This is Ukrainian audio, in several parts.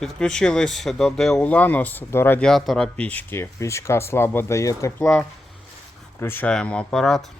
Підключились до Деуланос, до радіатора пічки. Пічка слабо дає тепла. Включаємо апарат.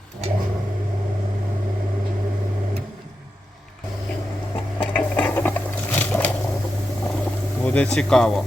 Буде цікаво.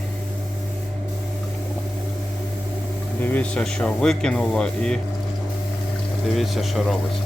Дивіться, що викинуло і дивіться, що робиться.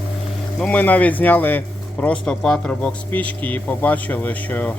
Ну, ми навіть зняли просто патрубок з пічки і побачили, що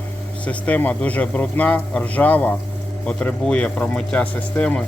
система дуже брудна, ржава, потребує промиття системи,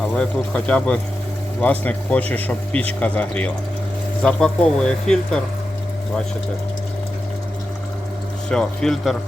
але тут хоча б власник хоче, щоб пічка загріла. Запаковує фільтр, бачите. Все, фільтр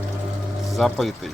запитий.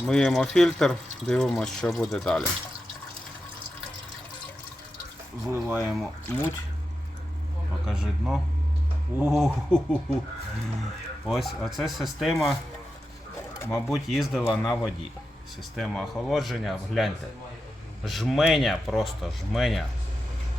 Миємо фільтр, дивимося, що буде далі. Вливаємо муть. Покажи дно. У-ху-ху-ху. Ось оце система, мабуть, їздила на воді. Система охолодження, гляньте. Жменя, просто жменя.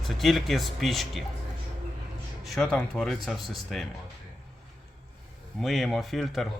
Це тільки з пічки. Що там твориться в системі? Миємо фільтр,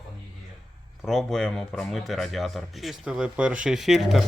пробуємо промити радіатор пічки. Чистили перший фільтр,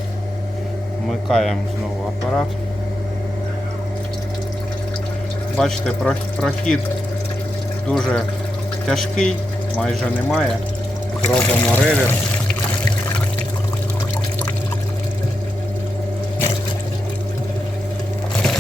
вмикаємо знову апарат. Бачите, прохід дуже тяжкий, майже немає. Зробимо реверс.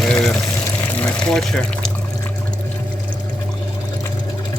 Реверс не хоче.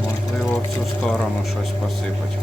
Можливо в цю сторону щось посипать.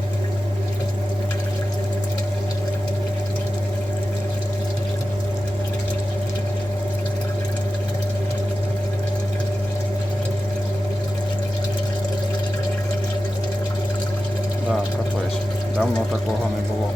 Да, капець. Давно такого не було.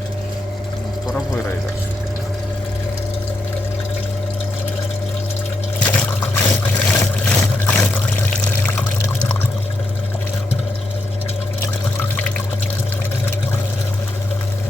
Ну, Пороби рейдерс.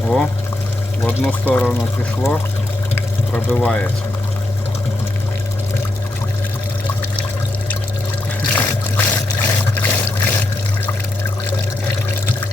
О, в одну сторону пішло, пробивається.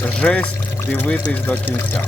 Жесть дивитись до кінця.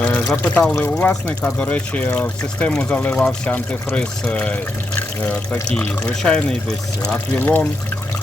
Е, Запитали у власника, до речі, в систему заливався антифриз е, е, такий звичайний, десь аквілон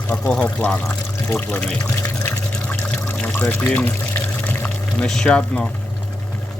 такого плана куплений. Ось як він нещадно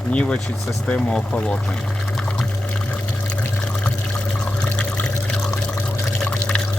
нівечить систему охолодження.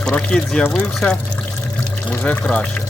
Прохід з'явився, вже краще.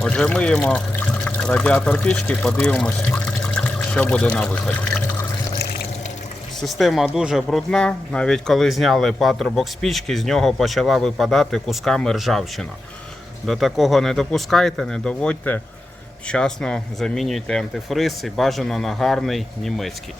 Отже, миємо радіатор пічки, подивимось, що буде на виході. Система дуже брудна, навіть коли зняли патрубок з пічки, з нього почала випадати кусками ржавчина. До такого не допускайте, не доводьте. Вчасно замінюйте антифриз і бажано на гарний німецький.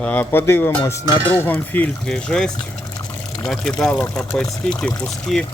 Е, Подивимось на другому фільтрі жесть. Закидало капець стільки, куски.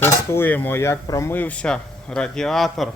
Тестуємо, як промився радіатор.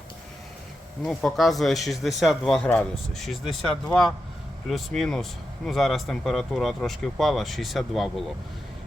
Ну, показує 62 градуси. 62 плюс-мінус. Ну, зараз температура трошки впала, 62 було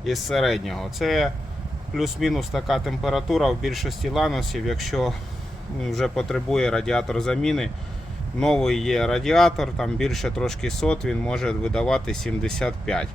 із середнього. Це плюс-мінус така температура в більшості ланосів, якщо ну, вже потребує радіатор заміни. Новий є радіатор, там більше трошки сот, він може видавати 75.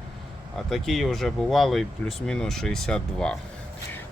А такі вже бували плюс-мінус 62.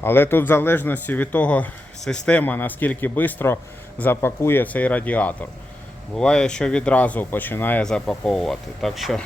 Але тут в залежності від того система, наскільки швидко запакує цей радіатор. Буває, що відразу починає запаковувати. Так що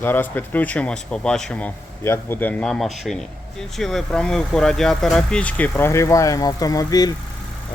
зараз підключимось, побачимо, як буде на машині. Кінчили промивку радіатора пічки, прогріваємо автомобіль.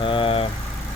Е,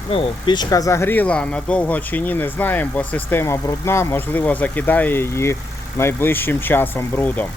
ну, пічка загріла, надовго чи ні, не знаємо, бо система брудна, можливо, закидає її найближчим часом брудом.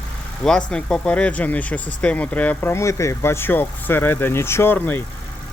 Власник попереджений, що систему треба промити, бачок всередині чорний,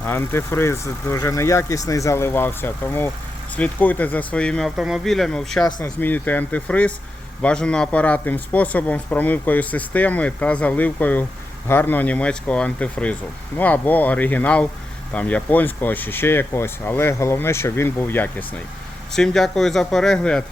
антифриз дуже неякісний заливався. Тому слідкуйте за своїми автомобілями, вчасно змінюйте антифриз, бажано апаратним способом з промивкою системи та заливкою гарного німецького антифризу. Ну або оригінал там японського чи ще якогось, але головне, щоб він був якісний. Всім дякую за перегляд.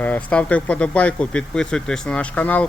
Е, Ставте вподобайку, підписуйтесь на наш канал.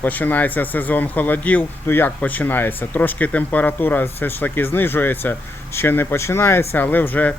Починається сезон холодів. Ну як починається? Трошки температура все ж таки знижується, ще не починається, але вже е,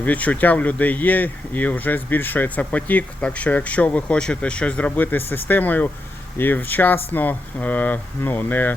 відчуття в людей є і вже збільшується потік. Так що, якщо ви хочете щось зробити з системою і вчасно, е, ну не,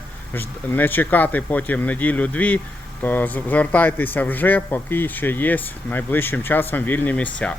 не чекати потім неділю-дві, то звертайтеся вже, поки ще є найближчим часом вільні місця.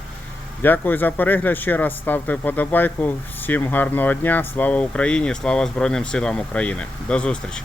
Дякую за перегляд ще раз. Ставте вподобайку. Всім гарного дня. Слава Україні! Слава Збройним силам України. До зустрічі!